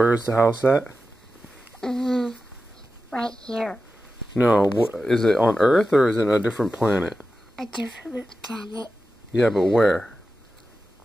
where's the house at? Mm, right here. No, is it on Earth or is it a different planet? A different planet. Yeah, but where?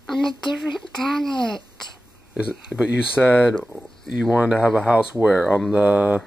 On a different planet. Is it? But you said you wanted to have a house where on the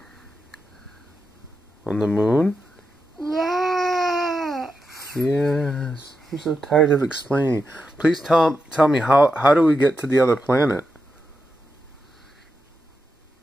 on the moon. Yes. Yes. I'm so tired of explaining. Please tell tell me how how do we get to the other planet?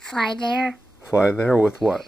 Fly there Fly there with what?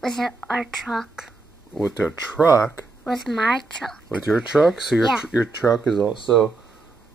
with our, our truck. With your truck. With my truck. With your truck. So your Yeah. tr- your truck is also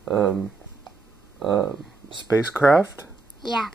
um, um spacecraft. Yeah.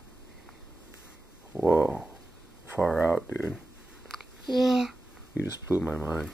Whoa, far out, dude. Yeah. You just blew my mind.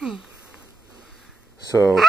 Hmm. So,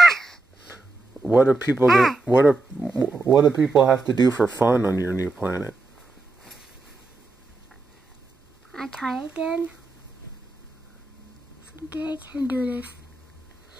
what do people get, what are what do people have to do for fun on your new planet? Try again. Someday I can do this.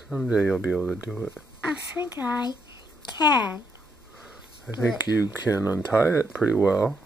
Someday you'll be able to do it. I think I can. I think you can untie it pretty well.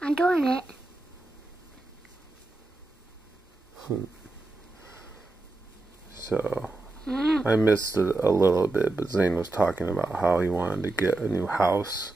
I'm doing it. So Mm. Mm-hmm. I missed it a little bit, but Zhane was talking about how he wanted to get a new house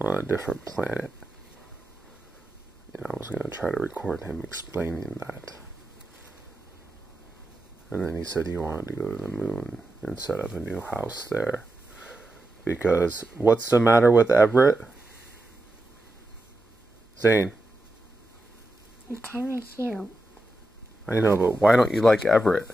on a different planet. And I was going to try to record him explaining that. And then he said he wanted to go to the moon and set up a new house there. Because what's the matter with Everett? Zhane, I'm tying my shoe. I know, but why don't you like Everett?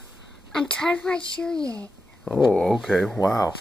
I'm tying my shoe yet. Oh, okay. Wow.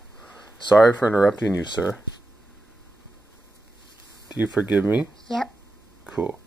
Sorry for interrupting you, sir. Do you forgive me? Yep. Cool.